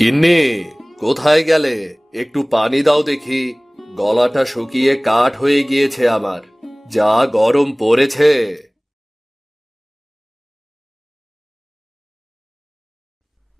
কিন্নি কোথায় গেলে? একটু পানি দাও দেখি। গলাটা শুকিয়ে কাঠ হয়ে গিয়েছে আমার। যা গরম পড়েছে।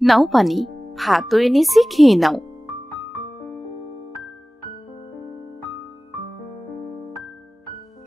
নাও পানি ভাতও এনেছি খেয়ে নাও।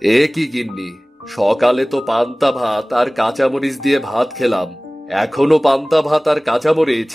এ কি গিন্নি সকালে তো পান্তা ভাত আর কাঁচামরিচ দিয়ে ভাত খেলাম। এখনও পান্তা ভাত আর কাঁচামরিচ?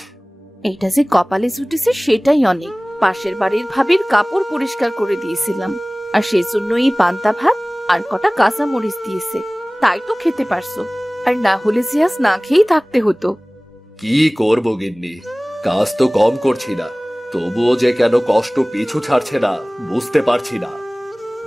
এটা যে কপালে জুটেছে সেটাই অনেক। পাশের বাড়ির ভাবির কাপড় পরিষ্কার করে দিয়েছিলাম। আর সেজন্য এই পান্তা ভাত আর কটা কাঁচা মরিচ দিয়েছে। তাই তো খেতে পারছ। আর না হলে যে আজ না খেয়েই থাকতে হতো। কি করব গিন্নি? কাজ তো কম করছি না। তবুও যে কেন কষ্ট পিছু ছাড়ছে না বুঝতে পারছি না।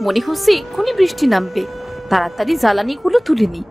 মনে হচ্ছে এক্ষুনি বৃষ্টি নামবে। তাড়াতাড়ি জ্বালানিগুলো তুলে নি।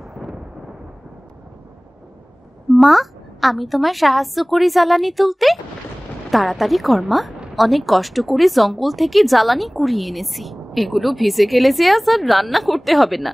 মা আমি তোমায় সাহায্য করি জ্বালানি তুলতে। তাড়াতাড়ি কর, মা। অনেক কষ্ট করে জঙ্গল থেকে জ্বালানি কুড়িয়ে এনেছি। এগুলো ভিজে গেলে যে আজ আর রান্না করতে হবে না।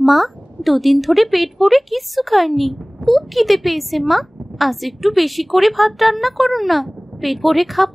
মা, দুদিন ধরে পেট ভরে কিচ্ছু খায়নি খুব খিদে পেয়েছে, মা। আজ একটু বেশি করে ভাত রান্না করো না। পেট ভরে খাব?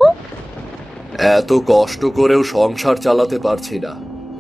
এত কষ্ট করেও সংসার চালাতে পারছি না।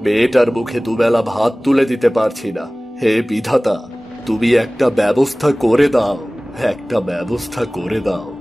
মেয়েটার মুখে দুবেলা ভাত তুলে দিতে পারছি না। হে বিধাতা, তুমি একটা ব্যবস্থা করে দাও। একটা ব্যবস্থা করে দাও।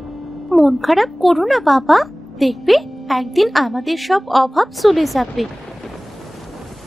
মন খারাপ করো না বাবা। দেখবে একদিন আমাদের সব অভাব চলে যাবে।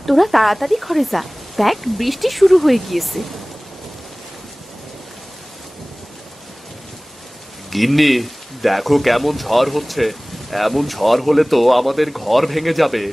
তোরা তাড়াতাড়ি ঘরে যা। দেখ বৃষ্টি শুরু হয়ে গিয়েছে। গিন্নি দেখো কেমন ঝড় হচ্ছে। এমন ঝড় হলে তো আমাদের ঘর ভেঙে যাবে।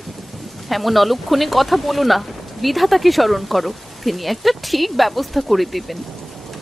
এমন অলক্ষণে কথা বলো না। বিধাতাকে স্মরণ করো। তিনি একটা ঠিক ব্যবস্থা করে দেবেন।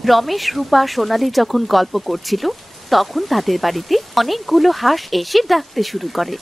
রমেশ রূপা সোনালি যখন গল্প করছিল তখন তাদের বাড়িতে অনেকগুলো হাঁস এসে ডাকতে শুরু করে।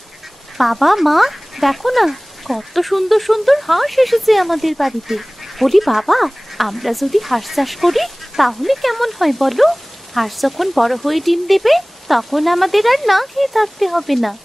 বাবা মা দেখো না কত সুন্দর সুন্দর হাঁস এসেছে আমাদের বাড়িতে। বলি বাবা আমরা যদি হাঁস চাষ করি তাহলে কেমন হয় বলো? হাঁস যখন বড় হয়ে ডিম দেবে তখন আমাদের আর না খেয়ে থাকতে হবে না।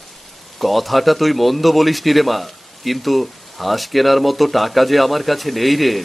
কথাটা তুই মন্দ বলিস নি রে মা কিন্তু হাঁস কেনার মতো টাকা যে আমার কাছে নেই রে।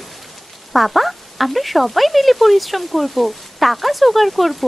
বাবা আমরা সবাই মিলে পরিশ্রম করব টাকা জোগাড় করব।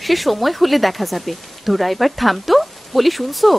সে সময় হলে দেখা যাবে। তোরা এবার থামতো বলি শুনছো?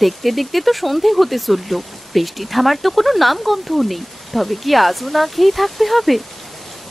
দেখতে দেখতে তো সন্ধে হতে চলল। বৃষ্টি থামার তো কোনো নাম গন্ধও নেই। তবে কি আজও না খেয়েই থাকতে হবে?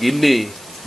গিন্নি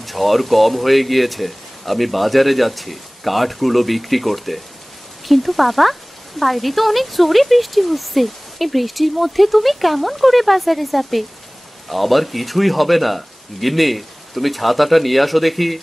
ঝড় কম হয়ে গিয়েছে। আমি বাজারে যাচ্ছি কাঠগুলো বিক্রি করতে। কিন্তু বাবা বাইরে তো অনেক জোরে বৃষ্টি হচ্ছে। এই বৃষ্টির মধ্যে তুমি কেমন করে বাজারে যাবে? আবার কিছুই হবে না। গিন্নি, তুমি ছাতাটা নিয়ে আসো দেখি।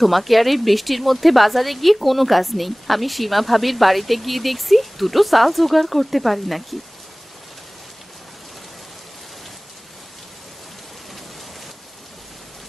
তোমাকে আর এই বৃষ্টির মধ্যে বাজারে গিয়ে কোনো কাজ নেই। আমি সীমা ভাবির বাড়িতে গিয়ে দেখছি, দুটো জোগাড় করতে পারি নাকি।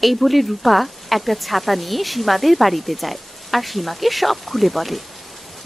এই বলে রূপা একটা ছাতা নিয়ে সীমাদের বাড়িতে যায় আর সীমাকে সব খুলে বলে।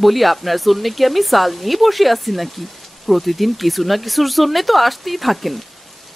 বলি, আপনার জন্য কি আমি চাল নিয়ে বসে আছি নাকি? প্রতিদিন কিছু না কিছুর জন্য তো আসতেই থাকেন।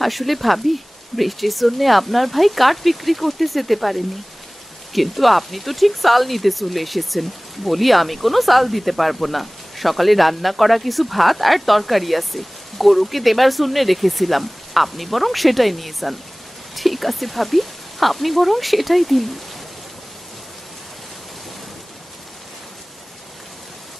আসলে ভাবি বৃষ্টির জন্য আপনার ভাই কাঠ বিক্রি করতে যেতে পারেনি। কিন্তু আপনি তো ঠিক চাল নিতে চলে এসেছেন। বলি আমি কোনো চাল দিতে পারব না। সকালে রান্না করা কিছু ভাত আর তরকারি আছে। গরুকে দেবার শূন্য রেখেছিলাম। আপনি বরং সেটাই নিয়ে যান। ঠিক আছে ভাবি, আপনি বরং সেটাই দিন।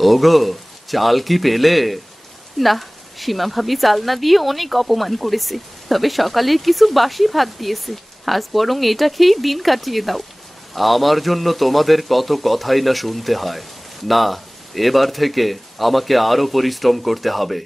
ওগো চাল কি পেলে? না সীমা ভাবি চাল না দিয়ে অনেক অপমান করেছে। তবে সকালে কিছু বাসি ভাত দিয়েছে। আজ বরং এটা খেয়েই দিন কাটিয়ে দাও। আমার জন্য তোমাদের কত কথাই না শুনতে হয়। না এবার থেকে আমাকে আরও পরিশ্রম করতে হবে।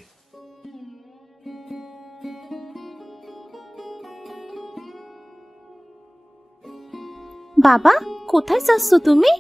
বাবা কোথায় যাচ্ছ তুমি?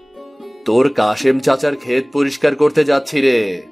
তোর কাশেম চাচার ক্ষেত পরিষ্কার করতে যাচ্ছি রে।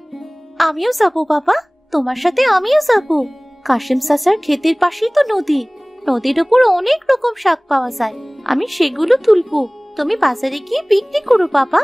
আমিও যাব বাবা। তোমার সাথে আমিও যাব। কাশিম চাচার ক্ষেতের পাশেই তো নদী। নদীর উপর অনেক রকম শাক পাওয়া যায়। আমি সেগুলো তুলবো। তুমি বাজারে গিয়ে বিক্রি করো বাবা।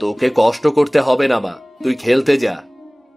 তোকে কষ্ট করতে হবে না মা। তুই খেলতে যা।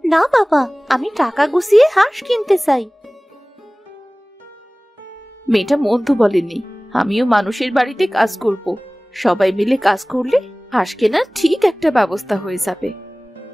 না বাবা। আমি টাকা গুছিয়ে হাঁস কিনতে চাই। মেয়েটা মধ্য বলেনি। আমিও মানুষের বাড়িতে কাজ করব। সবাই মিলে কাজ করলে হাঁস কেনার ঠিক একটা ব্যবস্থা হয়ে যাবে।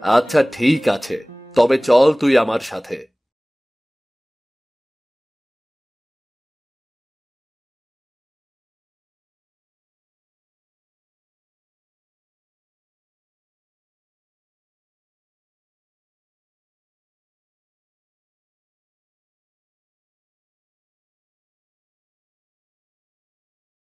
আচ্ছা ঠিক আছে। তবে চল তুই আমার সাথে।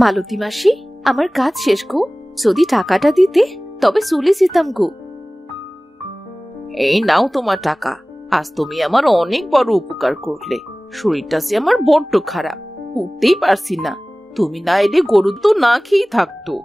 মালতী মাসি আমার কাজ শেষ গো। যদি টাকাটা দিতে তবে চলে যেতাম গো। এই নাও তোমার টাকা। আজ তুমি আমার অনেক বড় উপকার করলে। শরীরটা যে আমার বড্ড খারাপ উঠতেই পারছি না। তুমি না এলে গরু তো না খেয়েই থাকতো।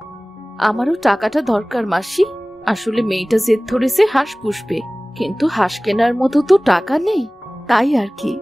আমারও টাকাটা দরকার মাসি। আসলে মেয়েটা জেদ ধরেছে হাঁস পুষবে কিন্তু হাঁস কেনার মতো তো টাকা নেই তাই আর কি।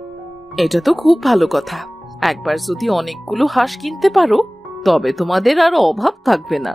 এটা তো খুব ভালো কথা। একবার যদি অনেকগুলো হাঁস কিনতে পারো তবে তোমাদের আর অভাব থাকবে না।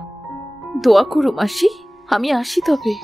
দোয়া করো, মাসি, আমি আসি তবে।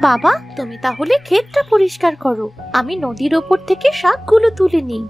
বাবা, তুমি তাহলে ক্ষেতটা পরিষ্কার করো। আমি নদীর ওপর থেকে শাকগুলো তুলে নিই।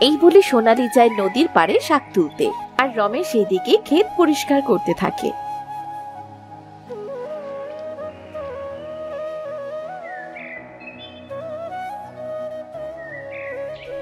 এই বলে সোনালি যায় নদীর পাড়ে শাক তুলতে, আর রমেশ এদিকে ক্ষেত পরিষ্কার করতে থাকে।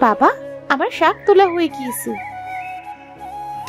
বাবা, আমার শাক তোলা হয়ে গিয়েছে।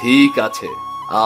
ঠিক আছে,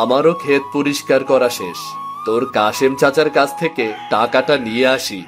আমারও ক্ষেত পরিষ্কার করা শেষ। তোর কাশেম চাচার কাছ থেকে টাকাটা নিয়ে আসি।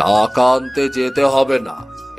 টাকা আনতে যেতে হবে না,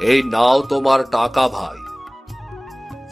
এই নাও তোমার টাকা ভাই।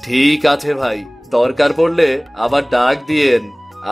ঠিক আছে ভাই, দরকার পড়লে আবার ডাক দিয়েন,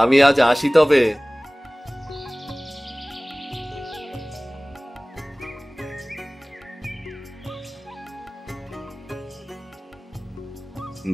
আমি আজ আসি তবে।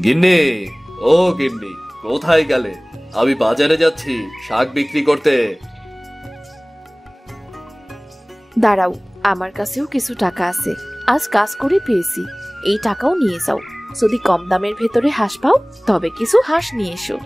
গিন্নি ও গিন্নি কোথায় গেলে? আমি বাজারে যাচ্ছি শাক বিক্রি করতে। দাঁড়াও আমার কাছেও কিছু টাকা আছে। আজ কাজ করে পেয়েছি এই টাকাও নিয়ে যাও। যদি কম দামের ভেতরে হাঁস পাও তবে কিছু হাঁস নিয়ে এসো।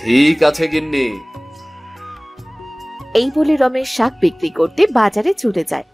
ঠিক আছে গিন্নি। এই বলে রমেশ শাক বিক্রি করতে বাজারে চলে যায়।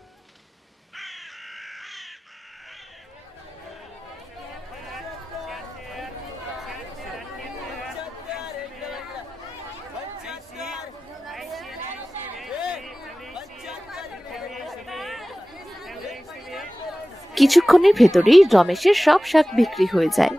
কিছুক্ষণের ভেতরেই রমেশের সব শাক বিক্রি হয়ে যায়।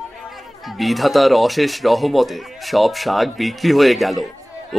বিধাতার অশেষ রহমতে সব শাক বিক্রি হয়ে গেল।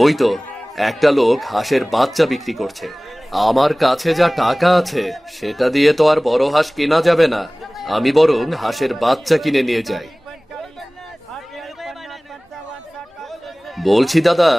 ওই তো একটা লোক হাঁসের বাচ্চা বিক্রি করছে। আমার কাছে যা টাকা আছে সেটা দিয়ে তো আর বড় হাঁস কেনা যাবে না। আমি বরং হাঁসের বাচ্চা কিনে নিয়ে যাই। বলছি দাদা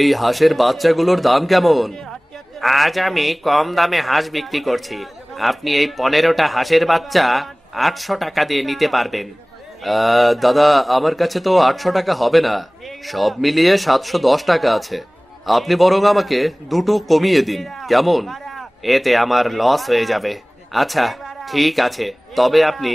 এই হাঁসের বাচ্চাগুলোর দাম কেমন? আজ আমি কম দামে হাঁস বিক্রি করছি। আপনি এই পনেরোটা হাঁসের বাচ্চা আটশো টাকা দিয়ে নিতে পারবেন। দাদা আমার কাছে তো আটশো টাকা হবে না। সব মিলিয়ে সাতশো দশ টাকা আছে। আপনি বরং আমাকে দুটো কমিয়ে দিন কেমন? এতে আমার লস হয়ে যাবে। আচ্ছা ঠিক আছে তবে আপনি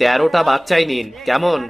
তেরোটা বাচ্চাই নিন কেমন?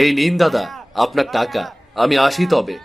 এই নিন দাদা আপনার টাকা আমি আসি তবে।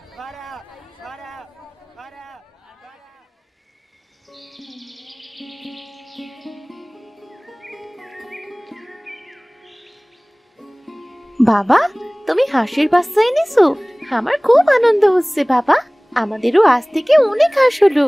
বাবা তুমি হাঁসের বাচ্চা এনেছো? আমার খুব আনন্দ হচ্ছে বাবা। আমাদেরও আজ থেকে অনেক হাঁস হলো।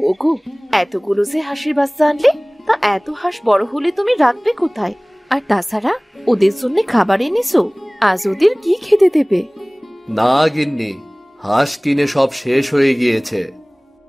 ওগো এতগুলো যে হাঁসের বাচ্চা আনলে তা এত হাঁস বড় হলে তুমি রাখবে কোথায়? আর তাছাড়া ওদের জন্য খাবার এনেছো আজ ওদের কি খেতে দেবে? না গিন্নি হাঁস কিনে সব শেষ হয়ে গিয়েছে।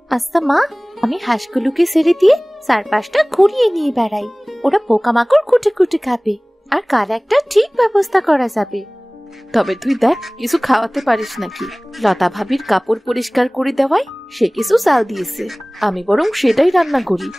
আচ্ছা মা আমি হাঁসগুলোকে ছেড়ে দিয়ে চারপাশটা ঘুরিয়ে নিয়ে বেড়াই। ওরা পোকামাকড় কুটে কুটে খাবে। আর কাল একটা ঠিক ব্যবস্থা করা যাবে। তবে তুই দেখ, কিছু খাওয়াতে পারিস নাকি? লতা ভাবির কাপড় পরিষ্কার করে দেওয়ায় সে কিছু চাল দিয়েছে। আমি বরং সেটাই রান্না করি।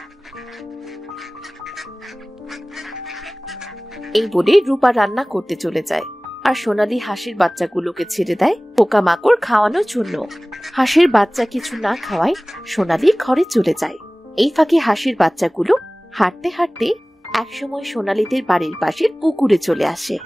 এই বলে রূপা রান্না করতে চলে যায়। আর সোনালি হাঁসের বাচ্চাগুলোকে ছেড়ে দেয় পোকামাকড় খাওয়ানোর জন্য। হাঁসের বাচ্চা কিছু না খাওয়ায় সোনালি ঘরে চলে যায়। এই ফাঁকে হাঁসের বাচ্চাগুলো হাঁটতে হাঁটতে একসময় সোনালিদের বাড়ির পাশের পুকুরে চলে আসে।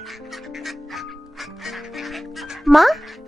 মা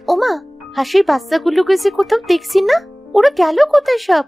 ওমা হাঁসের বাচ্চাগুলোকে যে কোথাও দেখছি না ওরা গেল কোথায় সব?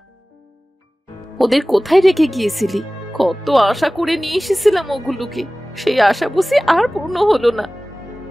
ওদের কোথায় রেখে গিয়েছিলি? কত আশা করে নিয়ে এসেছিলাম ওগুলোকে। সেই আশা বুঝি আর পূর্ণ হলো না।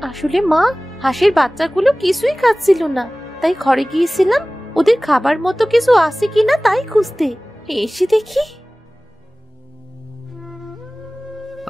আসলে মা হাঁসের বাচ্চাগুলো কিছুই খাচ্ছিল না। তাই ঘরে গিয়েছিলাম ওদের খাবার মতো কিছু আছে কিনা তাই খুঁজতে। এসে দেখি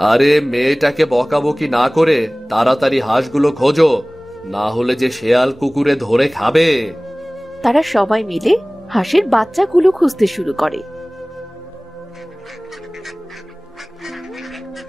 আরে মেয়েটাকে বকাবকি না করে তাড়াতাড়ি হাঁসগুলো খোঁজো না হলে যে শেয়াল কুকুরে ধরে খাবে। তারা সবাই মিলে হাঁসের বাচ্চাগুলো খুঁজতে শুরু করে।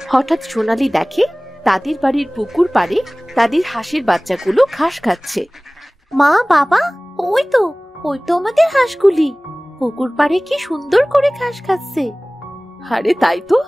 হঠাৎ সোনালি দেখে তাদের বাড়ির পুকুর পাড়ে তাদের হাঁসের বাচ্চাগুলো ঘাস খাচ্ছে। মা বাবা ওই তো ওই তো আমাদের হাঁসগুলি। পুকুর পাড়ে কি সুন্দর করে ঘাস খাচ্ছে। আরে তাই তো।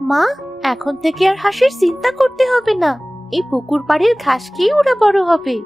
মা এখন থেকে আর হাঁসের চিন্তা করতে হবে না। এই পুকুর পাড়ের ঘাস খেয়ে ওরা বড় হবে।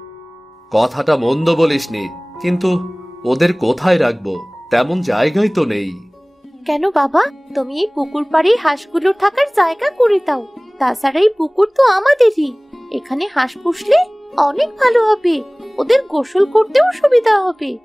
কথাটা মন্দ বলিসনি কিন্তু ওদের কোথায় রাখব? তেমন জায়গাই তো নেই। কেন বাবা? তুমি এই পুকুর পাড়ে হাঁসগুলোর থাকার জায়গা করে দাও। তাছাড়া এই পুকুর তো আমাদেরই। এখানে হাঁস পুষলে অনেক ভালো হবে। ওদের গোসল করতেও সুবিধা হবে।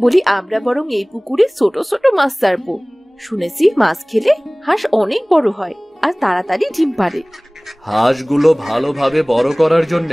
বলি আমরা বরং এই পুকুরে ছোট ছোট মাছ ছাড়বো শুনেছি মাছ খেলে হাঁস অনেক বড় হয়। আর তাড়াতাড়ি ডিম পারে হাঁসগুলো ভালোভাবে বড় করার জন্য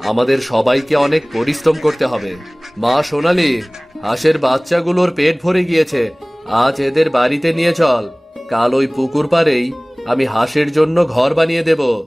আমাদের সবাইকে অনেক পরিশ্রম করতে হবে। মা সোনালি হাঁসের বাচ্চাগুলোর পেট ভরে গিয়েছে। আজ এদের বাড়িতে নিয়ে চল। কাল ওই পুকুর পারেই আমি হাঁসের জন্য ঘর বানিয়ে দেব।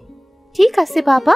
ঠিক আছে বাবা।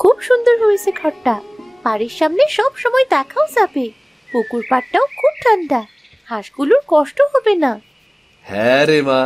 খুব সুন্দর হয়েছে ঘরটা। বাড়ির সামনে সব সময় দেখাও যাবে। পুকুর পাড়টাও খুব ঠান্ডা। হাঁসগুলোর কষ্ট হবে না। হ্যাঁ রে মা।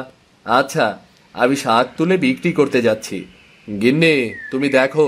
আচ্ছা আমি শাক তুলে বিক্রি করতে যাচ্ছি। গিন্নি তুমি দেখো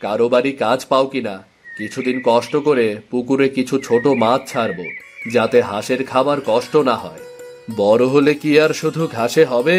কারও বাড়ি কাজ পাও কিনা। কিছুদিন কষ্ট করে পুকুরে কিছু ছোট মাছ ছাড়বো যাতে হাঁসের খাবার কষ্ট না হয়। বড় হলে কি আর শুধু ঘাসে হবে?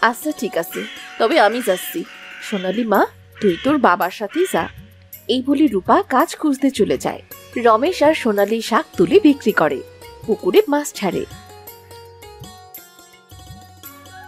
আচ্ছা ঠিক আছে। তবে আমি যাচ্ছি। সোনালি মা তুই তোর বাবার সাথেই যা। এই বলে রূপা কাজ খুঁজতে চলে যায়। রমেশ আর সোনালি শাক তুলে বিক্রি করে। পুকুরে মাছ ছাড়ে।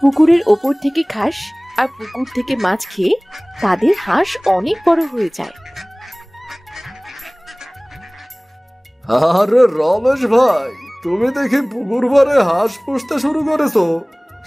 পুকুরের ওপর থেকে ঘাস আর পুকুর থেকে মাছ খেয়ে তাদের হাঁস অনেক বড় হয়ে যায়। আরে রমেশ ভাই, তুমি দেখি পুকুর ভরে হাঁস পুষতে শুরু করেছ।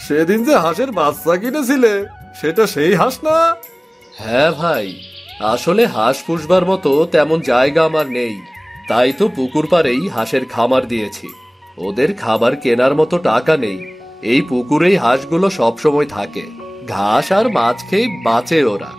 সেদিন যে হাঁসের বাচ্চা কিনেছিলে, সেটা সেই হাঁস না? হ্যাঁ ভাই, আসলে হাঁস পুষবার মতো তেমন জায়গা আমার নেই। তাই তো পুকুর পাড়েই হাঁসের খামার দিয়েছি। ওদের খাবার কেনার মতো টাকা নেই। এই পুকুরেই হাঁসগুলো সবসময় থাকে। ঘাস আর মাছ খেয়ে বাঁচে ওরা।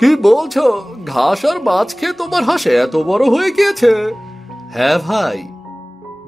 কি বলছো? ঘাস আর মাছ খেয়ে তোমার হাঁস এত বড় হয়ে গিয়েছে? হ্যাঁ ভাই।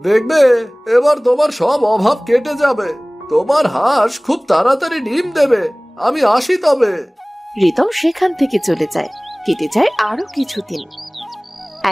দেখবে, এবার তোমার সব অভাব কেটে যাবে। তোমার হাঁস খুব তাড়াতাড়ি ডিম দেবে। আমি আসি তবে। রিতম সেখান থেকে চলে যায়। কেটে যায় আরও কিছুদিন।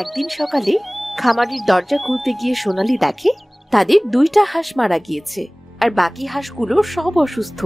একদিন সকালে খামারের দরজা খুলতে গিয়ে সোনালি দেখে, তাদের দুইটা হাঁস মারা গিয়েছে, আর বাকি হাঁসগুলো সব অসুস্থ।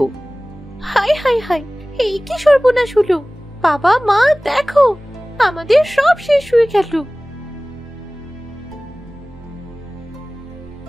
হাই হাই হাই এই কি সর্বনাশ হলো? বাবা, মা, দেখো, আমাদের সব শেষ হয়ে গেল।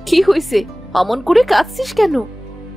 কি হয়েছে? অমন করে কাঁদছিস কেন?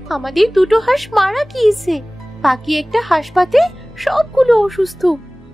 আমাদের দুটো হাঁস মারা গিয়েছে, বাকি একটা হাসপাতে সবগুলো অসুস্থ।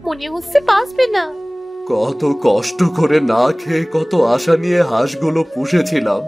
মনে হচ্ছে বাঁচবে না। কত কষ্ট করে না খেয়ে কত আশা নিয়ে হাঁসগুলো পুষেছিলাম।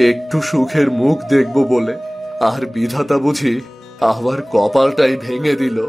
একটু সুখের মুখ দেখব বলে। আর বিধাতা বুঝি আবার কপালটাই ভেঙে দিল।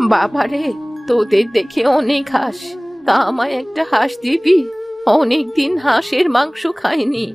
বাবারে তোদের দেখে অনেক হাঁস। তা আমায় একটা হাঁস দিবি? অনেক দিন হাঁসের মাংস খাইনি।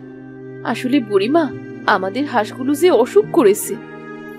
আসলে বুড়িমা আমাদের হাঁসগুলো যে অসুখ করেছে।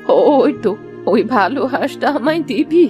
ওই তো ওই ভালো হাঁসটা আমায় দিবি।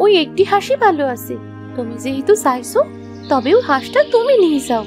ওই একটি হাসি ভালো আছে। তুমি যেহেতু চাইছো তবেও হাঁসটা তুমি নিয়ে যাও।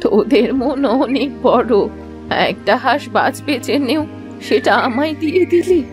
তোদের মন অনেক বড়। একটা হাঁস বাঁচবে জেনেও সেটা আমায় দিয়ে দিলি।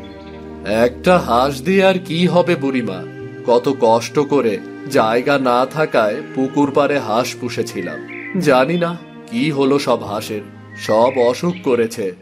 একটা হাঁস দিয়ে আর কি হবে বুড়িমা? কত কষ্ট করে জায়গা না থাকায় পুকুর পাড়ে হাঁস পুষেছিলাম। জানি না কি হলো সব হাঁসের সব অসুখ করেছে।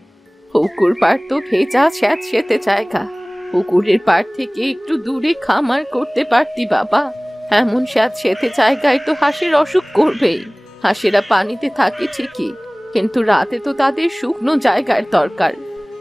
পুকুর পাড় তো ভেজা স্যাঁত সেতে জায়গা। পুকুরের পাড় থেকে একটু দূরে খামার করতে পারতি বাবা। এমন স্যাঁত সেতে জায়গায় তো হাঁসের অসুখ করবেই। হাঁসেরা পানিতে থাকে ঠিকই কিন্তু রাতে তো তাদের শুকনো জায়গার দরকার।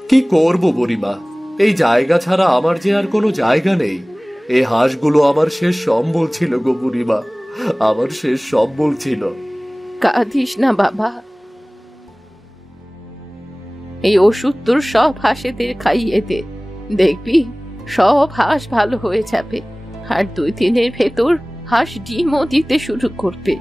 কি করব বুড়িমা? এই জায়গা ছাড়া আমার যে আর কোনো জায়গা নেই। এই হাঁসগুলো আমার শেষ সম্বল ছিল গো বুড়িমা। আমার শেষ সম্বল ছিল। কাঁদিস না, বাবা। এই ওষুধ তোর সব হাঁসেদের খাইয়ে দে। দেখবি, সব হাঁস ভালো হয়ে যাবে। আর দুই দিনের ভেতর হাঁস ডিমও দিতে শুরু করবে।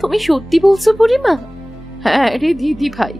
তুমি সত্যি বলছো হ্যাঁ রে দিদি ভাই,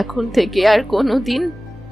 এখন থেকে আর কোনো দিন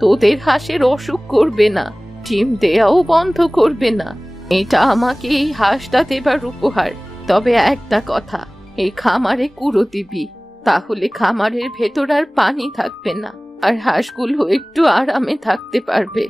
তোদের হাঁসের অসুখ করবে না, ডিম দেয়াও বন্ধ করবে না। এটা আমাকে এই হাঁসটা দেবার উপহার। তবে একটা কথা এই খামারে কুড়ো দিবি, তাহলে খামারের ভেতর আর পানি থাকবে না, আর হাঁসগুলো একটু আরামে থাকতে পারবে।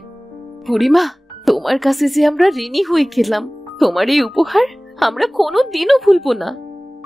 বুড়িমা, তোমার কাছে যে আমরা ঋণী হয়ে গেলাম, তোমার এই উপহার আমরা কোনো দিনও ভুলবো না।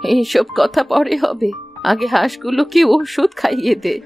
এইসব কথা পরে হবে, আগে হাঁসগুলোকে ওষুধ খাইয়ে দে।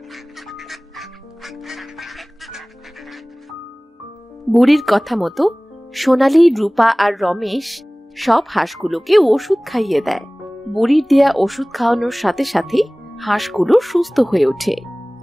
বুড়ির কথা মতো সোনালি, রূপা আর রমেশ সব হাঁসগুলোকে ওষুধ খাইয়ে দেয়। বুড়ির দেয়া ওষুধ খাওয়ানোর সাথে সাথে হাঁসগুলো সুস্থ হয়ে ওঠে।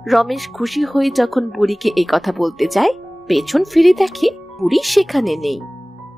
রমেশ খুশি হয়ে যখন বুড়িকে এই কথা বলতে যায় পেছন ফিরে দেখে বুড়ি সেখানে নেই।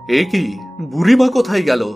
এ কি? বুড়িমা কোথায় গেল?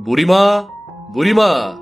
বুড়িমা? বুড়িমা?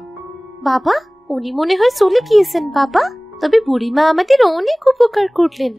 বাবা উনি মনে হয় চলে গিয়েছেন বাবা। তবে বুড়িমা আমাদের অনেক উপকার করলেন।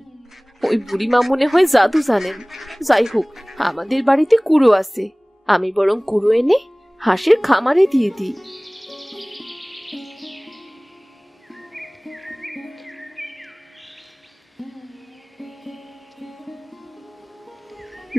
ওই বুড়িমা মনে হয় জাদু জানেন। যাই হোক আমাদের বাড়িতে কুড়ো আছে। আমি বরং কুড়ো এনে হাঁসের খামারে দিয়ে দিই।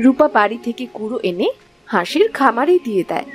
রূপা বাড়ি থেকে কুড়ো এনে হাঁসের খামারে দিয়ে দেয়।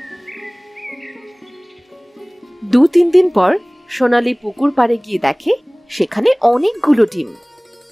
দু তিন দিন পর সোনালি পুকুর পাড়ে গিয়ে দেখে সেখানে অনেকগুলো ডিম।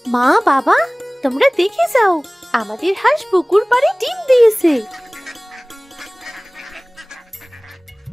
মা বাবা তোমরা দেখে যাও আমাদের হাঁস পুকুর পাড়ে ডিম দিয়েছে।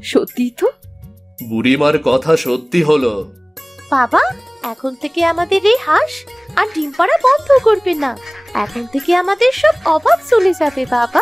সত্যি তো? বুড়িমার কথা সত্যি হলো। বাবা এখন থেকে আমাদের এই হাঁস আর ডিম পাড়া বন্ধ করবে না। এখন থেকে আমাদের সব অভাব চলে যাবে বাবা।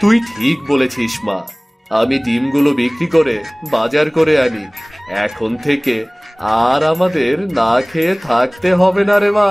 তুই ঠিক বলেছিস মা। আমি ডিমগুলো বিক্রি করে বাজার করে আনি। এখন থেকে আর আমাদের না খেয়ে থাকতে হবে না রে মা।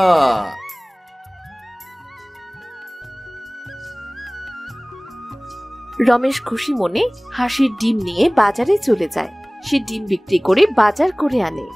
রমেশ খুশি মনে হাসির ডিম নিয়ে বাজারে চলে যায়। সে ডিম বিক্রি করে বাজার করে আনে।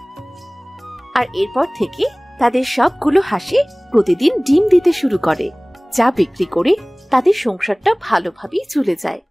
আর এরপর থেকে তাদের সবগুলো হাসি প্রতিদিন ডিম দিতে শুরু করে, যা বিক্রি করে তাদের সংসারটা ভালোভাবেই চলে যায়।